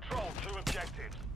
control two objectives.